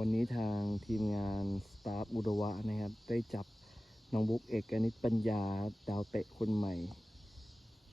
วันนี้ทางทีมงานสตาฟอุดวะนะครับ ได้จับน้องบุ๊กเอกนิตปัญญาดาวเตะคนใหม่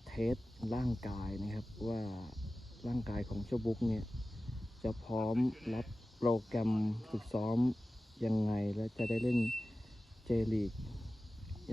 เทสร่างกายนะครับว่าร่างกายของเจ้าบุ๊กเนี่ยจะพร้อมรับโปรแกรมฝึกซ้อมยังไงและจะได้เล่นเจลีก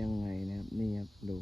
ยังไงนะครับนี่ครับดู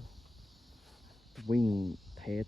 วิ่งเทส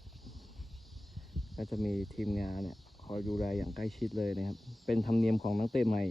ก็จะมีทีมงานเนี่ยคอยดูแลอย่างใกล้ชิดเลยนะครับ เป็นธรรมเนียมของนักเตะใหม่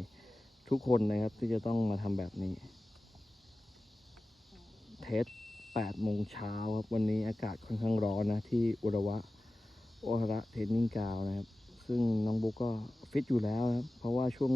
ทุกคนนะครับที่จะต้องมาทำแบบนี้ เทส8โมงเช้าครับ วันนี้อากาศค่อนข้างร้อนนะ ที่อุระวะโอฮาระเทนนิ่งกาวน์นะครับ ซึ่งน้องบุ๊กก็ฟิตอยู่แล้วนะครับ เพราะว่าช่วง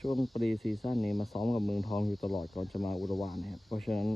ช่วงปรีซีซั่นนี้มาซ้อมกับเมืองทองอยู่ตลอดก่อนจะมาอุระวะนะครับ เพราะฉะนั้น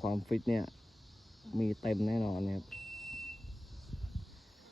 ความฟิตเนี่ยมีเต็มแน่นอนนะครับ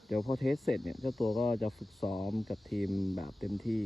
เดี๋ยวพอเทสเสร็จเนี่ยเจ้าตัวก็จะฝึกซ้อมกับทีมแบบเต็มที่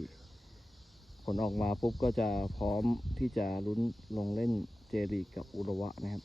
ผลออกมาปุ๊บก็จะพร้อมที่จะลุ้นลงเล่นเจลีกกับอุระวะนะครับ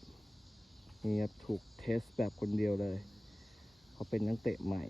นี่ครับถูกเทสแบบคนเดียวเลย เขาเป็นนักเตะใหม่